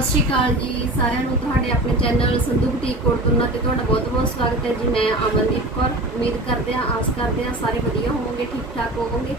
ਸਤਿ ਸ਼੍ਰੀ ਅਕਾਲ ਜੀ ਸਾਰਿਆਂ ਨੂੰ ਤੁਹਾਡੇ ਆਪਣੇ ਚੈਨਲ ਸੰਧੂ ਬੁਟੀਕ ਕੋਟਪੁਰਨਾ ਤੇ ਤੁਹਾਡਾ ਬਹੁਤ-ਬਹੁਤ ਸਵਾਗਤ ਹੈ ਜੀ। ਮੈਂ ਅਮਨਦੀਪ ਕੌਰ, ਉਮੀਦ ਕਰਦੇ ਹਾਂ, ਆਸ ਕਰਦੇ ਹਾਂ ਸਾਰੇ ਵਧੀਆ ਹੋਵੋਗੇ, ਠੀਕ ਠਾਕ ਹੋਵੋਗੇ।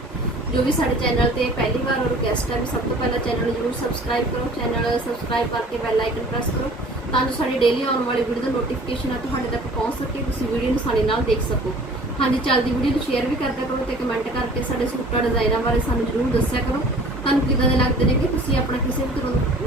ਜੋ ਵੀ ਸਾਡੇ ਚੈਨਲ ਤੇ ਪਹਿਲੀ ਵਾਰ ਔਰ ਗੈਸਟ ਹੈ, ਵੀ ਸਭ ਤੋਂ ਪਹਿਲਾਂ ਚੈਨਲ ਨੂੰ ਜਰੂਰ ਸਬਸਕ੍ਰਾਈਬ ਕਰੋ, ਚੈਨਲ ਸਬਸਕ੍ਰਾਈਬ ਕਰਕੇ ਬੈਲ ਆਈਕਨ ਪ੍ਰੈਸ ਕਰੋ, ਤਾਂ ਜੋ ਸਾਡੀ ਡੇਲੀ ਆਉਣ ਵਾਲੀ ਵੀਡੀਓ ਦਾ ਨੋਟੀਫਿਕੇਸ਼ਨ ਹੈ ਤੁਹਾਡੇ ਤੱਕ ਪਹੁੰਚ ਸਕੇ, ਤੁਸੀਂ ਵੀਡੀਓ ਨੂੰ ਆਸਾਨੀ ਨਾਲ ਦੇਖ ਸਕੋ। ਹਾਂਜੀ, ਚੱਲਦੀ ਵੀਡੀਓ ਨੂੰ ਸ਼ੇਅਰ ਵੀ ਕਰਦਿਆ ਕਰੋ ਤੇ ਕਮੈਂਟ ਕਰਕੇ ਸਾਡੇ ਸੂਟਾਂ ਡਿਜ਼ਾਈਨਾਂ ਬਾਰੇ ਸਾਨੂੰ ਜਰੂਰ ਦੱਸਿਆ ਕਰੋ। ਤੁਹਾਨੂੰ ਕਿਦਾਂ ਦੇ ਲੱਗਦੇ ਨੇ ਕਿ ਤੁਸੀਂ ਆਪਣਾ ਕਿਸੇ ਵੀ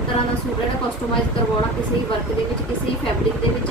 ਤਰ੍ਹਾਂ- ਦਾ ਸੂਟ ਜਿਹੜਾ ਕਸਟਮਾਈਜ਼ ਕਰਵਾਉਣਾ ਕਿਸੇ ਵੀ ਵਰਕ ਦੇ ਵਿੱਚ, ਕਿਸੇ ਵੀ ਫੈਬਰਿਕ ਦੇ ਵਿੱਚ,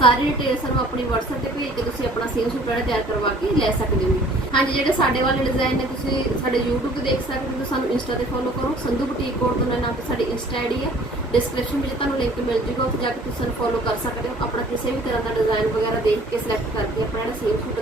ਸਾਰੀ ਡਿਟੇਲ ਸਾਨੂੰ ਆਪਣੀ WhatsApp ਤੇ ਭੇਜ ਕੇ ਤੁਸੀਂ ਆਪਣਾ ਸੇਮ ਸੂਟ ਜਿਹੜਾ ਤਿਆਰ ਕਰਵਾ ਕੇ ਲੈ ਸਕਦੇ ਹੋ। ਹਾਂਜੀ, ਜਿਹੜੇ ਸਾਡੇ ਵਾਲੇ ਡਿਜ਼ਾਈਨ ਨੇ, ਤੁਸੀਂ ਸਾਡੇ YouTube ਤੇ ਦੇਖ ਸਕਦੇ ਹੋ ਸਾਨੂੰ ਇੰਸਟਾ ਤੇ ਫੋਲੋ ਕਰੋ, ਸੰਧੂ ਬੁਟੀਕ ਕੋਡ ਦਾ ਨਾਮ ਤੇ ਸਾਡੀ ਇੰਸਟਾ ਆਈਡੀ ਹੈ ਡਿਸਕ੍ਰਿਪਸ਼ਨ ਵਿੱਚ ਤੁਹਾਨੂੰ ਲਿੰਕ ਮਿਲ ਜੂਗਾ, ਉੱਥੇ ਜਾ ਕੇ ਤੁਸੀਂ ਸਾਨੂੰ ਫੋਲੋ ਕਰ ਸਕਦੇ ਹੋ, ਆਪਣਾ ਕਿਸੇ ਵੀ ਤਰ੍ਹਾਂ ਦਾ ਡਿਜ਼ਾਈਨ ਵਗੈਰਾ ਦੇਖ ਕੇ ਸਿਲੈਕਟ ਕਰਕੇ ਆਪਣਾ ਜਿਹੜਾ ਸੇਮ ਸੂਟ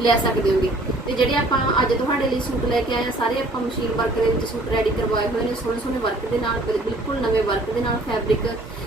ਲੈ ਸਕਦੇ ਹੋਗੇ। ਤੇ ਜਿਹੜੇ ਆਪਾਂ ਅੱਜ ਤੁਹਾਡੇ ਲਈ ਸੂਟ ਲੈ ਕੇ ਆਏ ਆ, ਸਾਰੇ ਆਪਾਂ ਮਸ਼ੀਨ ਵਰਕ ਦੇ ਵਿੱਚ ਸੂਟ ਰੈਡੀ ਕਰਵਾਏ ਹੋਏ ਨੇ, ਸੋਹਣੇ ਸੋਹਣੇ ਵਰਕ ਦੇ ਨਾਲ ਬਿਲਕੁਲ ਨਵੇਂ ਵਰਕ ਦੇ ਨਾਲ ਫੈਬਰਿਕ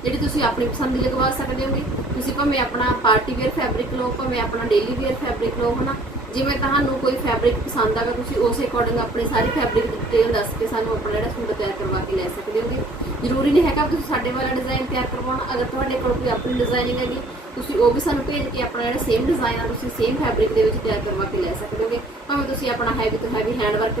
ਜਿਹੜੀ ਤੁਸੀਂ ਆਪਣੀ ਪਸੰਦ ਦੀ ਲਗਵਾ ਸਕਦੇ ਹੋਗੇ। ਤੁਸੀਂ ਭਾਵੇਂ ਆਪਣਾ ਪਾਰਟੀ ਵੇਅਰ ਫੈਬਰਿਕ ਲਓ, ਭਾਵੇਂ ਆਪਣਾ ਡੇਲੀ ਵੇਅਰ ਫੈਬਰਿਕ ਲਓ, ਹਨਾ। ਜਿਵੇਂ ਤੁਹਾਨੂੰ ਕੋਈ ਫੈਬਰਿਕ ਪਸੰਦ ਆਵੇ, ਤੁਸੀਂ ਉਸੇ ਅਕੋਰਡਿੰਗ ਆਪਣੀ ਸਾਰੀ ਫੈਬਰਿਕ ਦੀ ਡਿਟੇਲ ਦੱਸ ਕੇ ਸਾਨੂੰ ਆਪਣਾ ਜਿਹੜਾ ਸੂਟ ਤਿਆਰ ਕਰਵਾ ਕੇ ਲੈ ਸਕਦੇ ਹੋਗੇ। ਜ਼ਰੂਰੀ ਨਹੀਂ ਹੈਗਾ ਵੀ ਤੁਸੀਂ ਸਾਡੇ ਵਾਲਾ ਡਿਜ਼ਾਈਨ ਤਿਆਰ ਕਰਵਾਉਣਾ। ਅਗਰ ਤੁਹਾਡੇ ਕੋਲ ਕੋਈ ਆਪਣੀ ਡਿਜ਼ਾਈਨਿੰਗ ਹੈਗੀ, ਤੁਸੀਂ ਉਹ ਵੀ ਸਾਨੂੰ ਭੇਜ ਕੇ ਆਪਣਾ ਜਿਹੜਾ ਸੇਮ ਡਿਜ਼ਾਈਨ ਆ, ਤੁਸੀਂ ਸੇਮ ਫੈਬਰਿਕ ਦੇ ਵਿੱਚ ਤਿਆਰ ਕਰਵਾ ਕੇ ਲੈ ਸਕਦੇ ਹੋਗੇ। ਭਾਵੇਂ ਤੁਸੀਂ ਆਪਣਾ ਹੈਵੀ ਤੋਂ ਹੈਵੀ ਹੈਂਡ ਵਰਕ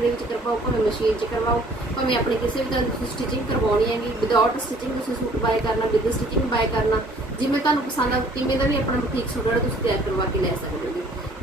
ਦੇ ਵਿੱਚ ਕਰਵਾਓ, ਭਾਵੇਂ ਮਸ਼ੀਨ 'ਚ ਕਰਵਾਓ, ਭਾਵੇਂ ਆਪਣੀ ਕਿਸੇ ਵੀ ਤਰ੍ਹਾਂ ਦੀ ਤੁਸੀਂ ਸਟਿਚਿੰਗ ਕਰਵਾਉਣੀ ਹੈਗੀ। ਵਿਦਆਊਟ ਸਟਿਚਿੰਗ ਤੁਸੀਂ ਸੂਟ ਬਾਏ ਕਰਨਾ ਵਿਦ ਸਟਿਚਿੰਗ ਬਾਏ ਕਰਨਾ, ਜਿਵੇਂ ਤੁਹਾਨੂੰ ਪਸੰਦ ਆ ਕਿਵੇਂ ਦਾ ਵੀ ਆਪਣਾ ਬੁਟੀਕ ਸੂਟ ਜਿਹੜਾ ਤੁਸੀਂ ਤਿਆਰ ਕਰਵਾ ਕੇ ਲੈ ਸਕਦੇ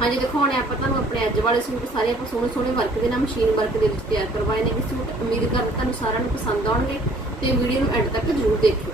ਹਾਂਜੀ, ਦੇਖੋ ਦਿਖਾਉਣੇ ਆਪਾਂ ਤੁਹਾਨੂੰ ਆਪਣੇ ਅੱਜ ਵਾਲੇ ਸੂਟ ਸਾਰੇ ਆਪਾਂ ਸੋਹਣੇ ਸੋਹਣੇ ਵਰਕ ਦੇ ਨਾਲ ਮਸ਼ੀਨ ਵਰਕ ਦੇ ਵਿੱਚ ਤਿਆਰ ਕਰਵਾਏ ਨੇ। ਕਿ ਸੂਟ ਉਮੀਦ ਕਰਦੇ ਤੁਹਾਨੂੰ ਸਾਰਿਆਂ ਨੂੰ ਪਸੰਦ ਆਉਣਗੇ ਤੇ ਵੀਡੀਓ ਨੂੰ ਐਂਡ ਤੱਕ ਜ਼ਰੂਰ ਦੇਖਿਓ।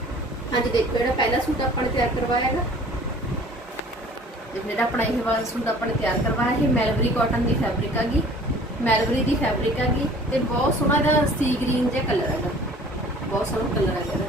ਹਾਂਜੀ, ਦੇਖੋ, ਜਿਹੜਾ ਪਹਿਲਾ ਸੂਟ ਆਪਾਂ ਨੇ ਤਿਆਰ ਕਰਵਾਇਆ ਹੈਗਾ ਜਿਹੜਾ ਆਪਣਾ ਇਹ ਵਾਲਾ ਸੂਟ ਆਪਾਂ ਨੇ ਤਿਆਰ ਕਰਵਾਇਆ ਇਹ ਮੈਲਬਰੀ ਕਾਟਨ ਦੀ ਫੈਬਰਿਕ ਹੈਗੀ ਮੈਲਬਰੀ ਦੀ ਫੈਬਰਿਕ ਹੈਗੀ ਤੇ ਬਹੁਤ ਸੋਹਣਾ ਇਹਦਾ ਸੀ ਗ੍ਰੀਨ ਜਿਹਾ ਕਲਰ ਹੈਗਾ ਬਹੁਤ ਸੋਹਣਾ ਕਲਰ ਹੈਗਾ ਇਹਦਾ।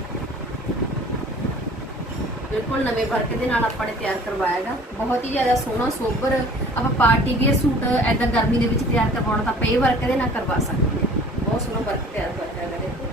ਬਿਲਕੁਲ ਨਵੇਂ ਵਰਕ ਦੇ ਨਾਲ ਆਪਾਂ ਨੇ ਤਿਆਰ ਕਰਵਾਇਆ ਹੈਗਾ। ਬਹੁਤ ਹੀ ਜ਼ਿਆਦਾ ਸੋਹਣਾ, ਸੋਬਰ ਆਪਾਂ ਪਾਰਟੀ ਵੀਅਰ ਸੂਟ ਐਦਾਂ ਗਰਮੀ ਦੇ ਵਿੱਚ ਤਿਆਰ ਕਰਵਾਉਣਾ ਤਾਂ ਪੇ ਵਰਕ ਦੇ ਨਾਲ ਕਰਵਾ ਸਕਦੇ ਬਹੁਤ ਸੋਹਣਾ ਵਰਕ ਤਿਆਰ ਹੋਇਆ ਹੈਗਾ ਦੇਖੋ।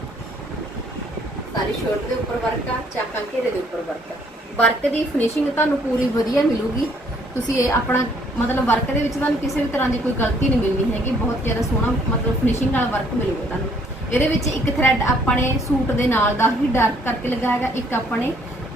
ਸਾਰੀ ਸ਼ਰਟ ਦੇ ਉੱਪਰ ਵਰਕ ਆ, ਚਾਕਾਂ ਘੇਰੇ ਦੇ ਉੱਪਰ ਵਰਕ ਆ। ਵਰਕ ਦੀ ਫਿਨਿਸ਼ਿੰਗ ਤੁਹਾਨੂੰ ਪੂਰੀ ਵਧੀਆ ਮਿਲੂਗੀ। ਤੁਸੀਂ ਇਹ ਆਪਣਾ ਮਤਲਬ ਵਰਕ ਦੇ ਵਿੱਚ ਤੁਹਾਨੂੰ ਕਿਸੇ ਵੀ ਤਰ੍ਹਾਂ ਦੀ ਕੋਈ ਗਲਤੀ ਨਹੀਂ ਮਿਲਣੀ ਹੈਗੀ। ਬਹੁਤ ਜ਼ਿਆਦਾ ਸੋਹਣਾ ਮਤਲਬ ਫਿਨਿਸ਼ਿੰਗ ਵਾਲਾ ਵਰਕ ਮਿਲੂਗਾ ਤੁਹਾਨੂੰ। ਇਹਦੇ ਵਿੱਚ ਇੱਕ ਥ੍ਰੈਡ ਆਪਾਂ ਨੇ ਸੂਟ ਦੇ ਨਾਲ ਦਾ ਹੀ ਡਾਰਕ ਕਰਕੇ ਲਗਾਇਆ ਹੈਗਾ। ਇੱਕ ਆਪਾਂ ਨੇ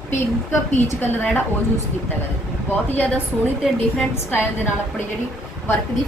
ਪਿੰਕ ਪੀਚ ਕਲਰ ਜਿਹੜਾ ਉਹ ਯੂਜ਼ ਕੀਤਾ ਗਿਆ ਬਹੁਤ ਹੀ ਜ਼ਿਆਦਾ ਸੋਹਣੀ ਤੇ ਡਿਫਰੈਂਟ ਸਟਾਈਲ ਦੇ ਨਾਲ ਆਪਣੀ ਜਿਹੜੀ ਵਰਕ ਦੀ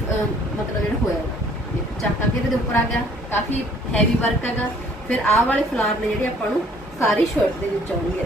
ਮਤਲਬ ਜਿਹੜਾ ਹੋਇਆ ਹੈਗਾ ਦੇਖੋ ਇਹਦੇ ਉੱਪਰ ਆ ਗਿਆ, ਕਾਫੀ ਹੈਵੀ ਵਰਕ ਹੈਗਾ। ਫਿਰ ਆਹ ਵਾਲੇ ਫਲਾਰ ਨੇ ਜਿਹੜੇ ਆਪਾਂ ਨੂੰ ਸਾਰੀ ਸ਼ਰਟ ਦੇ ਵਿੱਚ ਆਉਣਗੇ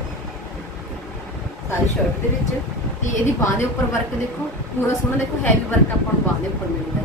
ਸਾਰੀ ਸ਼ਰਟ ਦੇ ਵਿੱਚ। ਤੇ ਇਹਦੀ ਬਾਹ ਦੇ ਉੱਪਰ ਵਰਕ ਦੇਖੋ, ਪੂਰਾ ਸੋਹਣਾ ਦੇਖੋ ਹੈਵੀ ਵਰਕ ਆਪਾਂ ਨੂੰ ਬਾਹ ਦੇ ਉੱਪਰ ਮਿਲੂਗਾ।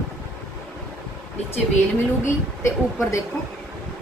ਨੀਚੇ ਵੇਲ ਮਿਲੂਗੀ ਤੇ ਉੱਪਰ ਦੇਖੋ,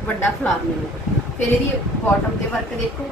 ਵੱਡਾ ਫਲਾਰ ਮਿਲੂਗਾ। ਫਿਰ ਇਹਦੀ ਬਾਟਮ ਤੇ ਵਰਕ ਦੇਖੋ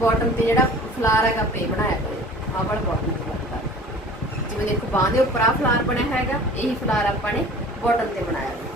ਬਾਟਮ ਤੇ ਜਿਹੜਾ ਫਲਾਰ ਹੈਗਾ ਪੇ ਬਣਾਇਆ ਕਰੇ ਆਹ ਵਾਲਾ ਬਾਟਮ ਤੇ ਵਰਕ ਜਿਵੇਂ ਦੇਖੋ, ਬਾਹ ਦੇ ਉੱਪਰ ਆ ਫਲਾਰ ਬਣਿਆ ਹੈਗਾ, ਇਹੀ ਫਲਾਰ ਆਪਾਂ ਨੇ ਬਾਟਮ ਤੇ ਬਣਾਇਆ ਹੋਇਆ।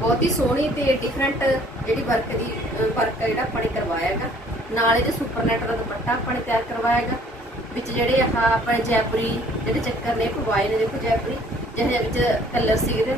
ਬਹੁਤ ਹੀ ਸੋਹਣੀ ਤੇ ਡਿਫਰੈਂਟ ਜਿਹੜੀ ਵਰਕ ਦੀ ਵਰਕ ਜਿਹੜਾ ਆਪਾਂ ਨੇ ਕਰਵਾਇਆ ਹੈਗਾ। ਨਾਲ ਇਹਦੇ ਸੁਪਰ ਨੈਟ ਦਾ ਦੁਪੱਟਾ ਆਪਾਂ ਨੇ ਤਿਆਰ ਕਰਵਾਇਆ ਹੈਗਾ। ਵਿੱਚ ਜਿਹੜੇ ਆਹ ਆਪਣੇ ਜੈਪਰੀ ਜਿਹੜੇ ਚੱਕਰ ਨੇ, ਪਵਾਏ ਨੇ ਦੇਖੋ ਜੈਪਰੀ। ਜਿਹਦੇ ਵਿੱਚ ਕਲਰ ਸੀ ਇਹਦੇ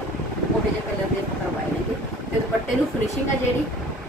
ਉਹੇ ਜਿਹੇ ਕਲਰ ਦੇ ਆਪਾਂ ਕਰਵਾਏ ਨੇ। ਤੇ ਦੁਪੱਟੇ ਨੂੰ ਫਿਨਿਸ਼ਿੰਗ ਆ ਜਿਹੜੀ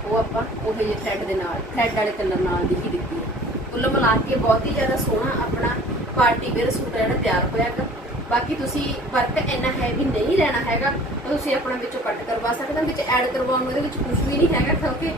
ਉਹ ਆਪਾਂ ਉਹ ਜਿਹੇ ਥਰੈਡ ਦੇ ਨਾਲ ਥਰੈਡ ਵਾਲੇ ਕਲਰ ਨਾਲ ਦੀ ਹੀ ਦਿੱਤੀ ਹੈ। ਕੁੱਲ ਮਿਲਾ ਕੇ ਬਹੁਤ ਹੀ ਜ਼ਿਆਦਾ ਸੋਹਣਾ ਆਪਣਾ ਪਾਰਟੀ ਵੇਅਰ ਸੂਟ ਜਿਹੜਾ ਤਿਆਰ ਹੋਇਆ ਹੈਗਾ। ਬਾਕੀ ਤੁਸੀਂ ਵਰਕ ਇੰਨਾ ਹੈਵੀ ਨਹੀਂ ਲੈਣਾ ਹੈਗਾ ਤੁਸੀਂ ਆਪਣਾ ਵਿੱਚੋਂ ਕੱਟ ਕਰਵਾ ਸਕਦੇ ਹੋ, ਵਿੱਚ ਐਡ ਕਰਵਾਉਣ ਨੂੰ ਇਹਦੇ ਵਿੱਚ ਕੁਝ ਵੀ ਨਹੀਂ ਹੈਗਾ, ਕਿਉਂਕਿ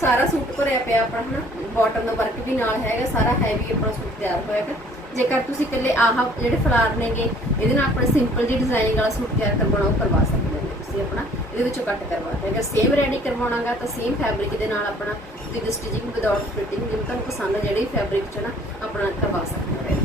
ਸਾਰਾ ਸੂਟ ਭਰਿਆ ਪਿਆ ਆਪਣਾ, ਹਨਾ। ਬਾਟਮ ਦਾ ਵਰਕ ਵੀ ਨਾਲ ਹੈਗਾ, ਸਾਰਾ ਹੈਵੀ ਆਪਣਾ ਸੂਟ ਤਿਆਰ ਹੋਇਆਗਾ ਜੇਕਰ ਤੁਸੀਂ ਇਕੱਲੇ ਆਹ ਜਿਹੜੇ ਫਲਾਰ ਨੇਗੇ, ਇਹਦੇ ਨਾਲ ਆਪਣਾ ਸਿੰਪਲ ਜੀ ਡਿਜ਼ਾਈਨਿੰਗ ਵਾਲਾ ਸੂਟ ਤਿਆਰ ਕਰਵਾਉਣਾ, ਉਹ ਕਰਵਾ ਸਕਦੇ ਹੋ। ਤੁਸੀਂ ਆਪਣਾ ਇਹਦੇ ਵਿੱਚੋਂ ਕੱਟ ਕਰਵਾ ਸਕਦੇ ਅਗਰ ਸੇਮ ਰੈਡੀ ਕਰਵਾਉਣਾਗਾ ਤਾਂ ਸੇਮ ਫੈਬਰਿਕ ਦੇ ਨਾਲ ਆਪਣਾ ਵਿਦ ਸਟਿਚਿੰਗ ਵਿਦਆਊਟ ਫਿਟਿੰਗ ਜਿਵੇਂ ਤੁਹਾਨੂੰ ਪਸੰਦ ਹੈ ਜਿਹੜੀ ਫੈਬਰਿਕ ਚ ਨਾ ਆਪਣਾ ਕਰਵਾ ਸਕਦੇ ਹੋ।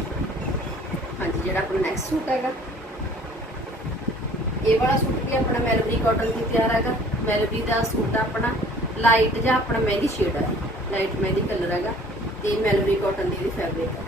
ਹਾਂਜੀ, ਜਿਹੜਾ ਆਪਣਾ ਨੈਕਸਟ ਸੂਟ ਹੈਗਾ। ਇਹ ਵਾਲਾ ਸੂਟ ਵੀ ਆਪਣਾ ਮੈਲਬਰੀ ਕਾਟਨ ਦੀ ਤਿਆਰ ਹੈਗਾ। ਮੈਲਬਰੀ ਦਾ ਸੂਟ ਆਪਣਾ ਲਾਈਟ ਜਾਂ ਆਪਣਾ ਮਹਿੰਦੀ ਸ਼ੇਡ ਹੈ। ਲਾਈਟ ਮਹਿੰਦੀ ਕਲਰ ਹੈਗਾ ਤੇ ਮੈਲਬਰੀ ਕਾਟਨ ਦੀ ਵੀ ਫੈਬਰਿਕ ਹੈ।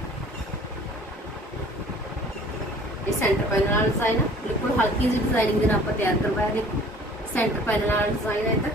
ਇਹ ਸੈਂਟਰ ਪੈਨਲ ਵਾਲਾ ਡਿਜ਼ਾਈਨ ਬਿਲਕੁਲ ਹਲਕੀ ਜਿਹੀ ਡਿਜ਼ਾਈਨਿੰਗ ਦੇ ਨਾਲ ਆਪਾਂ ਤਿਆਰ ਕਰਵਾਇਆ ਦੇਖੋ। ਸੈਂਟਰ ਪੈਨਲ ਵਾਲਾ ਡਿਜ਼ਾਈਨ ਹੈ ਇਹਦਾ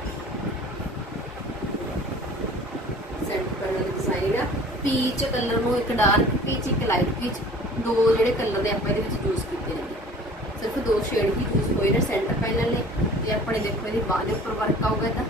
centre panel design peach colour ਨੂੰ ਇੱਕ ਡਾਰਕ ਪੀਚ ਇੱਕ ਲਾਈਟ ਪੀਚ ਦੋ ਜਿਹੜੇ ਕਲਰ ਦੇ ਆਪਾਂ ਇਹਦੇ ਵਿੱਚ ਯੂਜ਼ ਕੀਤੇ ਨੇ ਸਿਰਫ ਦੋ ਸ਼ੇਡ ਹੀ ਯੂਜ਼ ਹੋਏ ਨੇ ਸੈਂਟਰ ਪੈਨਲ ਨੇ ਤੇ ਆਪਣੇ ਦੇਖੋ ਇਹਦੀ ਬਾਹ ਦੇ ਉੱਪਰ ਵਰਕ ਆਊਗਾ ਤਾਂ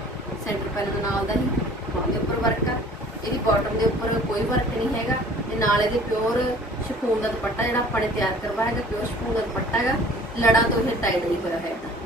ਸੈਂਟਰ ਪੈਨਲ ਨਾਲ ਦਾ ਹੀ ਬਾਹ ਦੇ ਉੱਪਰ ਵਰਕ ਆ ਇਹਦੀ ਬਾਟਮ ਦੇ ਉੱਪਰ ਕੋਈ ਵਰਕ ਨਹੀਂ ਹੈਗਾ ਤੇ ਨਾਲ ਇਹਦੇ ਪਿਓਰ ਸ਼ਿਫੋਨ ਦਾ ਦੁਪੱਟਾ ਜਿਹੜਾ ਆਪਾਂ ਨੇ ਤਿਆਰ ਕਰਵਾਇਆ ਹੈਗਾ ਪਿਓਰ ਸ਼ਿਫੋਨ ਦਾ ਦੁਪੱਟਾ ਹੈਗਾ ਲੜਾਂ ਤੋਂ ਇਹ ਟਾਈਟ ਨਹੀਂ ਹੋਇਆ ਹੈਗਾ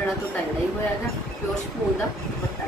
ਲੜਾਂ ਤੋਂ ਟਾਈਟ ਹੀ ਹੋਇਆ ਹੈਗਾ ਪਿਓਰ ਸ਼ਿਫੋਨ ਦਾ ਦੁਪੱਟਾ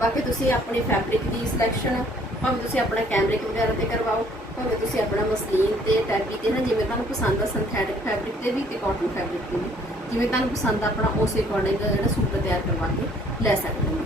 ਬਾਕੀ ਤੁਸੀਂ ਆਪਣੀ ਫੈਬਰਿਕ ਦੀ ਸਿਲੈਕਸ਼ਨ ਭਾਵੇਂ ਤੁਸੀਂ ਆਪਣਾ ਕੈਮਰਿਕ ਵਗੈਰਾ ਤੇ ਕਰਵਾਓ, ਭਾਵੇਂ ਤੁਸੀਂ ਆਪਣਾ ਮਸਲੀਨ ਤੇ ਟੈਬੀ ਤੇ ਨਾ ਜਿਵੇਂ ਤੁਹਾਨੂੰ ਪਸੰਦ ਆ ਸਿੰਥੈਟਿਕ ਫੈਬਰਿਕ ਤੇ ਵੀ ਤੇ ਕਾਟਨ ਫੈਬਰਿਕ ਤੇ ਵੀ, ਜਿਵੇਂ ਤੁਹਾਨੂੰ ਪਸੰਦ ਆ ਆਪਣਾ ਉਸੇ ਅਕੋਰਡਿੰਗ ਜਿਹੜਾ ਸੂਟ ਤਿਆਰ ਕਰਵਾ ਕੇ ਲੈ ਸਕਦੇ ਹੋ।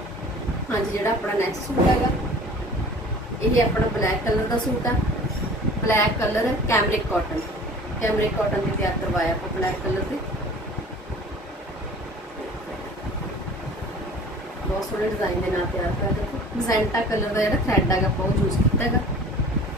ਹਾਂਜੀ, ਜਿਹੜਾ ਆਪਣਾ ਨੈਕਸਟ ਸੂਟ ਹੈਗਾ, ਇਹ ਆਪਣਾ ਬਲੈਕ ਕਲਰ ਦਾ ਸੂਟ ਆ। Black colour cambric cotton cambric cotton ਤੇ ਤਿਆਰ ਕਰਵਾਇਆ ਆਪਾਂ ਬਲੈਕ ਕਲਰ ਤੇ। ਬਹੁਤ ਸੋਹਣੇ ਡਿਜ਼ਾਈਨ ਦੇ ਨਾਲ ਤਿਆਰ ਕਰ ਦੇਖੋ। ਮਜ਼ੈਂਟਾ ਕਲਰ ਦਾ ਜਿਹੜਾ ਥ੍ਰੈਡ ਹੈਗਾ, ਆਪਾਂ ਉਹ ਯੂਜ਼ ਕੀਤਾ ਹੈਗਾ।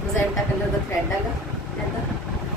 ਮਜ਼ੈਂਟਾ ਕਲਰ ਦਾ ਥ੍ਰੈਡ ਹੈਗਾ, ਇਹਦਾ।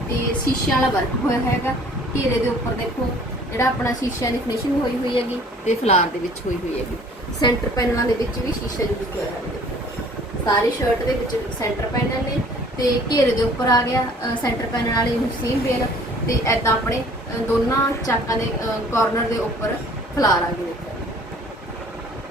ਤੇ ਸ਼ੀਸ਼ਿਆਂ ਵਾਲਾ ਵਰਕ ਹੋਇਆ ਹੈਗਾ। ਘੇਰੇ ਦੇ ਉੱਪਰ ਦੇਖੋ, ਜਿਹੜਾ ਆਪਣਾ ਸ਼ੀਸ਼ਿਆਂ ਦੀ ਫਿਨਿਸ਼ਿੰਗ ਹੋਈ ਹੋਈ ਹੈਗੀ ਤੇ ਫਲਾਰ ਦੇ ਵਿੱਚ ਹੋਈ ਹੋਈ ਹੈਗੀ। ਸੈਂਟਰ ਪੈਨਲਾਂ ਦੇ ਵਿੱਚ ਵੀ ਸ਼ੀਸ਼ਾ ਯੂਜ਼ ਹੋਇਆ ਹੈ ਦੇਖੋ ਸਾਰੀ ਸ਼ਰਟ ਦੇ ਵਿੱਚ ਸੈਂਟਰ ਪੈਨਲ ਨੇ ਤੇ ਘੇਰੇ ਦੇ ਉੱਪਰ ਆ ਗਿਆ ਸੈਂਟਰ ਪੈਨਲ ਵਾਲੀ ਸੇਮ ਵੇਲ ਤੇ ਐਦਾਂ ਆਪਣੇ ਦੋਨਾਂ ਚਾਕਾਂ ਦੇ ਕਾਰਨਰ ਦੇ ਉੱਪਰ ਫਲਾਰ ਆ ਗਏ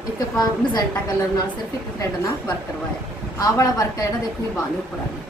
ਇੱਕ ਆਪਾਂ ਮਜ਼ੈਂਟਾ ਕਲਰ ਨਾਲ ਸਿਰਫ ਇੱਕ ਥ੍ਰੈਡ ਨਾਲ ਵਰਕ ਕਰਵਾਇਆ। ਆਹ ਵਾਲਾ ਵਰਕ ਹੈ ਜਿਹੜਾ ਦੇਖੋ ਇਹ ਬਾਂਹ ਦੇ ਉੱਪਰ ਆ ਗਿਆ।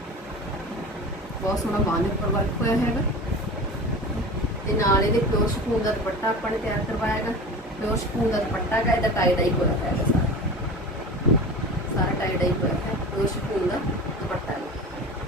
ਬਹੁਤ ਸੋਹਣਾ ਬਾਂਹ ਦੇ ਉੱਪਰ ਵਰਕ ਹੋਇਆ ਹੈਗਾ। ਤੇ ਨਾਲ ਇਹਦੇ ਪਿਓਰ ਸ਼ਪੂਨ ਦਾ ਦੁਪੱਟਾ ਆਪਾਂ ਨੇ ਤਿਆਰ ਕਰਵਾਇਆ ਹੈਗਾ। ਪਿਓਰ ਸ਼ਪੂਨ ਦਾ ਦੁਪੱਟਾ ਹੈਗਾ, ਇਹਦਾ ਟਾਈ ਡਾਈ ਹੋਇਆ ਹੈਗਾ ਸਾਰਾ। ਸਾਰਾ ਟਾਈ ਡਾਈ ਹੋਇਆ ਹੈ ਪਿਓਰ ਸ਼ਪੂਨ ਦਾ ਦੁਪੱਟਾ ਹੈ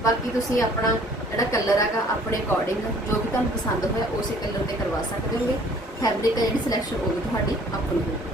ਬਾਕੀ ਤੁਸੀਂ ਆਪਣਾ ਜਿਹੜਾ ਕਲਰ ਹੈਗਾ, ਆਪਣੇ ਅਕੋਰਡਿੰਗ ਜੋ ਵੀ ਤੁਹਾਨੂੰ ਪਸੰਦ ਹੋਇਆ, ਉਸੇ ਕਲਰ ਤੇ ਕਰਵਾ ਸਕਦੇ ਹੋਗੇ। ਫੈਬਰਿਕ ਹੈ ਜਿਹੜੀ ਸਿਲੈਕਸ਼ਨ ਹੋਊਗੀ ਤੁਹਾਡੀ, ਆਪਣੀ ਹੋਊਗੀ।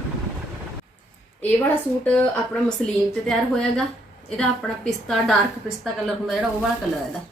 ਇਹ ਵਾਲਾ ਸੂਟ ਆਪਣਾ ਮਸਲੀਨ ਤੇ ਤਿਆਰ ਹੋਇਆਗਾ। ਇਹਦਾ ਆਪਣਾ ਪਿਸਤਾ ਡਾਰਕ ਪਿਸਤਾ ਕਲਰ ਹੁੰਦਾ ਜਿਹੜਾ, ਉਹ ਵਾਲਾ ਕਲਰ ਹੈ ਇਹਦਾ।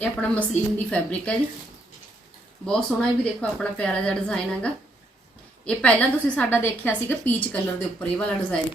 ਇਹ ਆਪਣਾ ਮਸਲੀਨ ਦੀ ਫੈਬਰਿਕ ਹੈ ਜੀ। ਬਹੁਤ ਸੋਹਣਾ ਇਹ ਵੀ ਦੇਖੋ, ਆਪਣਾ ਪਿਆਰਾ ਜਿਹਾ ਡਿਜ਼ਾਈਨ ਹੈਗਾ ਇਹ ਪਹਿਲਾਂ ਤੁਸੀਂ ਸਾਡਾ ਦੇਖਿਆ ਸੀਗਾ ਪੀਚ ਕਲਰ ਦੇ ਉੱਪਰ, ਇਹ ਵਾਲਾ ਡਿਜ਼ਾਈਨ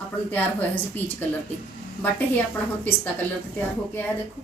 ਆਪਣਾ ਨੂੰ ਤਿਆਰ ਹੋਇਆ ਸੀ ਪੀਚ ਕਲਰ ਤੇ। ਬਟ ਇਹ ਆਪਣਾ ਹੁਣ ਪਿਸਤਾ ਕਲਰ ਤੇ ਤਿਆਰ ਹੋ ਕੇ ਆਇਆ, ਦੇਖੋ।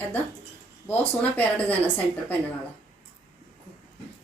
ਐਦਾਂ ਬਹੁਤ ਸੋਹਣਾ ਪਿਆਰਾ ਡਿਜ਼ਾਈਨ ਆ ਸੈਂਟਰ ਪੈਨਲ ਵਾਲਾ।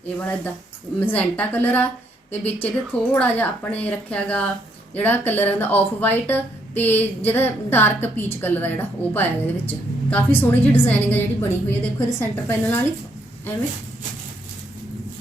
ਇਹ ਵਾਲਾ ਇਦਾਂ ਮੈਜੈਂਟਾ ਕਲਰ ਆ, ਤੇ ਵਿੱਚ ਇਹਦੇ ਥੋੜਾ ਜਿਹਾ ਆਪਣੇ ਰੱਖਿਆਗਾ ਜਿਹੜਾ ਕਲਰ ਹੈ ਦਾ ਆਫ ਵਾਈਟ ਤੇ ਜਿਹੜਾ ਡਾਰਕ ਪੀਚ ਕਲਰ ਆ ਜਿਹੜਾ, ਉਹ ਪਾਇਆ ਗਿਆ ਇਹਦੇ ਵਿੱਚ। ਕਾਫੀ ਸੋਹਣੀ ਜਿਹੀ ਡਿਜ਼ਾਈਨਿੰਗ ਆ ਜਿਹੜੀ ਬਣੀ ਹੋਈ ਹੈ ਦੇਖੋ ਇਹਦੇ ਸੈਂਟਰ ਪੈਨਲ ਵਾਲੀ। ਐਵੇਂ।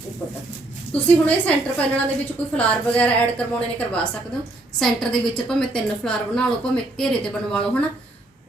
ਉੱਪਰ ਤੱਕ ਤੁਸੀਂ ਹੁਣ ਇਹ ਸੈਂਟਰ ਪੈਨਲਾਂ ਦੇ ਵਿੱਚ ਕੋਈ ਫਲਾਰ ਵਗੈਰਾ ਐਡ ਕਰਵਾਉਣੇ ਨੇ ਕਰਵਾ ਸਕਦੇ ਹੋ। ਸੈਂਟਰ ਦੇ ਵਿੱਚ ਭਾਵੇਂ ਤਿੰਨ ਫਲਾਰ ਬਣਾ ਲਓ, ਭਾਵੇਂ ਘੇਰੇ ਤੇ ਬਣਵਾ ਲਓ, ਹਨਾ।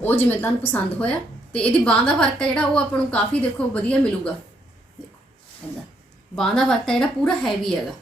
ਉਹ ਜਿਵੇਂ ਤੁਹਾਨੂੰ ਪਸੰਦ ਹੋਇਆ। ਤੇ ਇਹਦੀ ਬਾਹ ਦਾ ਵਰਕ ਹੈ ਜਿਹੜਾ, ਉਹ ਆਪਾਂ ਨੂੰ ਕਾਫੀ ਦੇਖੋ ਵਧੀਆ ਮਿਲੂਗਾ। ਦੇਖੋ ਏਦਾਂ ਬਾਹ ਦਾ ਵਰਕ ਹੈ ਜਿਹੜਾ, ਪੂਰਾ ਹੈਵੀ ਹੈਗਾ।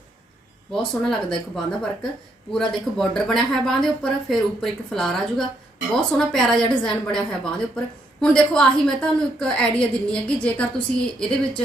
ਬਹੁਤ ਸੋਹਣਾ ਲੱਗਦਾ ਇੱਕ ਬਾਹ ਦਾ ਵਰਕ ਪੂਰਾ ਦੇਖੋ ਬਾਰਡਰ ਬਣਿਆ ਹੋਇਆ ਬਾਹ ਦੇ ਉੱਪਰ, ਫਿਰ ਉੱਪਰ ਇੱਕ ਫਲਾਰ ਆ ਜਾਊਗਾ। ਬਹੁਤ ਸੋਹਣਾ ਪਿਆਰਾ ਜਿਹਾ ਡਿਜ਼ਾਈਨ ਬਣਿਆ ਹੋਇਆ ਬਾਹ ਦੇ ਉੱਪਰ। ਹੁਣ ਦੇਖੋ, ਆਹੀ ਮੈਂ ਤੁਹਾਨੂੰ ਇੱਕ ਆਈਡੀਆ ਦਿੰਨੀ ਹੈ ਕਿ ਜੇਕਰ ਤੁਸੀਂ ਇਹਦੇ ਵਿੱਚ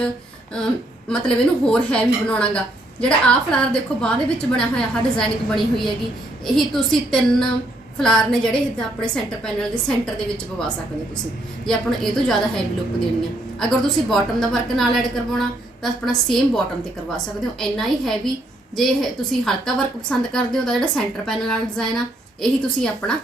ਮਤਲਬ ਇਹਨੂੰ ਹੋਰ ਹੈਵੀ ਬਣਾਉਣਾਗਾ। ਜਿਹੜਾ ਆਹ ਫਲਾਰ ਦੇਖੋ, ਬਾਹ ਦੇ ਵਿੱਚ ਬਣਿਆ ਹੋਇਆ, ਆਹ ਡਿਜ਼ਾਈਨਿੰਗ ਬਣੀ ਹੋਈ ਹੈਗੀ। ਇਹੀ ਤੁਸੀਂ ਤਿੰਨ ਫਲਾਰ ਨੇ ਜਿਹੜੇ ਆਪਣੇ ਸੈਂਟਰ ਪੈਨਲ ਦੇ ਸੈਂਟਰ ਦੇ ਵਿੱਚ ਪਵਾ ਸਕਦੇ ਹੋ ਤੁਸੀਂ। ਜੇ ਆਪਣਾ ਇਹ ਤੋਂ ਜ਼ਿਆਦਾ ਹੈਵੀ ਲੁੱਕ ਦੇਣੀ ਹੈ ਅਗਰ ਤੁਸੀਂ ਬਾਟਮ ਦਾ ਵਰਕ ਨਾਲ ਐਡ ਕਰਵਾਉਣਾ, ਤਾਂ ਆਪਣਾ ਸੇਮ ਬਾਟਮ ਤੇ ਕਰਵਾ ਸਕਦੇ ਹੋ। ਇੰਨਾ ਹੀ ਹੈਵੀ ਜੇ ਤੁਸੀਂ ਹਲਕਾ ਵਰਕ ਪਸੰਦ ਕਰਦੇ ਹੋ ਤਾਂ ਜਿਹੜਾ ਸੈਂਟਰ ਪੈਨਲ ਵਾਲਾ ਡਿਜ਼ਾਈਨ ਆ, ਇਹੀ ਤੁਸੀਂ ਆਪਣਾ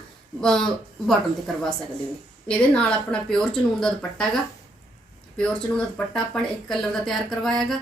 ਬਾਟਮ ਤੇ ਕਰਵਾ ਸਕਦੇ ਹੋ। ਇਹਦੇ ਨਾਲ ਆਪਣਾ ਪਿਓਰ ਚਨੂਨ ਦਾ ਦੁਪੱਟਾ ਹੈਗਾ। ਪਿਓਰ ਚਨੂਨ ਦਾ ਦੁਪੱਟਾ ਆਪਾਂ ਨੇ ਇੱਕ ਕਲਰ ਦਾ ਤਿਆਰ ਕਰਵਾਇਆਗਾ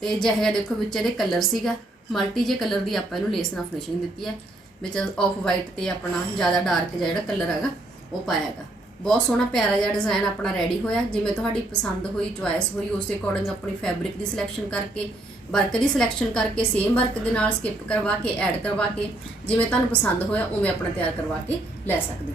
ਤੇ ਜਿਹੇ ਦੇਖੋ ਵਿੱਚ ਇਹਦੇ ਕਲਰ ਸੀਗਾ। ਮਲਟੀ ਜੇ ਕਲਰ ਦੀ ਆਪਾਂ ਇਹਨੂੰ ਲੇਸ ਨਾਲ ਫਿਨਿਸ਼ਿੰਗ ਦਿੱਤੀ ਹੈ। ਵਿੱਚ ਆਫ ਵਾਈਟ ਤੇ ਆਪਣਾ ਜ਼ਿਆਦਾ ਡਾਰਕ ਜਿਹੜਾ ਕਲਰ ਹੈਗਾ, ਉਹ ਪਾਇਆਗਾ ਬਹੁਤ ਸੋਹਣਾ ਪਿਆਰਾ ਜਿਹਾ ਡਿਜ਼ਾਈਨ ਆਪਣਾ ਰੈਡੀ ਹੋਇਆ। ਜਿਵੇਂ ਤੁਹਾਡੀ ਪਸੰਦ ਹੋਈ ਚੁਆਇਸ ਹੋਈ, ਉਸੇ ਅਕੋਰਡਿੰਗ ਆਪਣੀ ਫੈਬਰਿਕ ਦੀ ਸਿਲੈਕਸ਼ਨ ਕਰਕੇ ਵਰਕ ਦੀ ਸਿਲੈਕਸ਼ਨ ਕਰਕੇ ਸੇਮ ਵਰਕ ਦੇ ਨਾਲ ਸਕਿਪ ਕਰਵਾ ਕੇ ਐਡ ਕਰਵਾ ਕੇ, ਜਿਵੇਂ ਤੁਹਾਨੂੰ ਪਸੰਦ ਹੋਇਆ, ਉਵੇਂ ਆਪਣਾ ਤਿਆਰ ਕਰਵਾ ਕੇ ਲੈ ਸਕਦੇ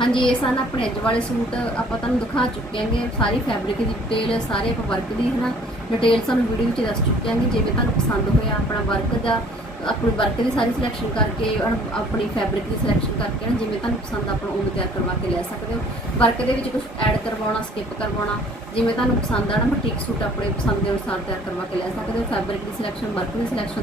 ਹਾਂਜੀ, ਇਹ ਸਨ ਆਪਣੇ ਅੱਜ ਵਾਲੇ ਸੂਟ। ਆਪਾਂ ਤੁਹਾਨੂੰ ਦਿਖਾ ਚੁੱਕੇ ਹਾਂਗੇ, ਸਾਰੀ ਫੈਬਰਿਕ ਦੀ ਡਿਟੇਲ ਸਾਰੇ ਆਪਾਂ ਵਰਕ ਦੀ, ਹਨਾ? ਡਿਟੇਲ ਸਾਨੂੰ ਵੀਡੀਓ ਵਿੱਚ ਦੱਸ ਚੁੱਕੇ ਹਾਂਗੇ, ਜਿਵੇਂ ਤੁਹਾਨੂੰ ਪਸੰਦ ਹੋਇਆ, ਆਪਣਾ ਵਰਕ ਦਾ ਆਪਣੇ ਵਰਕ ਦੀ ਸਾਰੀ ਸਿਲੈਕਸ਼ਨ ਕਰਕੇ ਆਪਣੀ ਫੈਬਰਿਕ ਦੀ ਸਿਲੈਕਸ਼ਨ ਕਰਕੇ ਨਾ ਜਿਵੇਂ ਤੁਹਾਨੂੰ ਪਸੰਦ ਆ, ਆਪਣਾ ਉਵੇਂ ਤਿਆਰ ਕਰਵਾ ਕੇ ਲੈ ਸਕਦੇ ਹੋ। ਵਰਕ ਦੇ ਵਿੱਚ ਕੁਝ ਐਡ ਕਰਵਾਉਣਾ ਸਕਿਪ ਕਰਵਾਉਣਾ ਜਿਵੇਂ ਤੁਹਾਨੂੰ ਪਸੰਦ ਆ ਨਾ ਬੁਟੀਕ ਸੂਟ ਆਪਣੇ ਪਸੰਦ ਦੇ ਅਨੁਸਾਰ ਤਿਆਰ ਕਰਵਾ ਕੇ ਲੈ ਸਕਦੇ ਹੋ। ਫੈਬਰਿਕ ਦੀ ਸਿਲੈਕਸ਼ਨ ਵਰਕ ਦੀ ਸਿਲੈਕਸ਼ਨ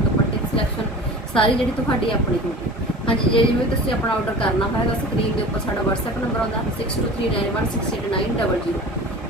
ਦੁਪੱਟੇ ਦੀ ਸਿਲੈਕਸ਼ਨ ਸਾਰੀ ਜਿਹੜੀ ਤੁਹਾਡੀ ਆਪਣੀ ਹੋਊਗੀ। ਹਾਂਜੀ ਜੇ ਜਿਵੇਂ ਤੁਸੀਂ ਆਪਣਾ ਆਰਡਰ ਕਰਨਾ ਹੋਏਗਾ ਸਕਰੀਨ ਦੇ ਉੱਪਰ ਸਾਡਾ WhatsApp ਨੰਬਰ ਆਉਂਦਾ 6239168900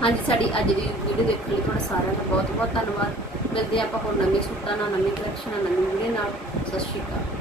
ਹਾਂਜੀ ਸਾਡੀ ਅੱਜ ਦੀ ਵੀਡੀਓ ਦੇਖਣ ਲਈ ਤੁਹਾਡਾ ਸਾਰਿਆਂ ਦਾ ਬਹੁਤ ਬਹੁਤ ਧੰਨਵਾਦ। ਮਿਲਦੇ ਹਾਂ ਆਪਾਂ ਹੋਰ ਨਵੇਂ ਸੂਟਾਂ ਨਾਲ ਨਵੀਂ ਕਲੈਕਸ਼ਨ ਨਾਲ ਨਵੀਂ ਵੀਡੀਓ ਨਾਲ। ਸਤਿ ਸ਼੍ਰੀ ਅਕਾਲ।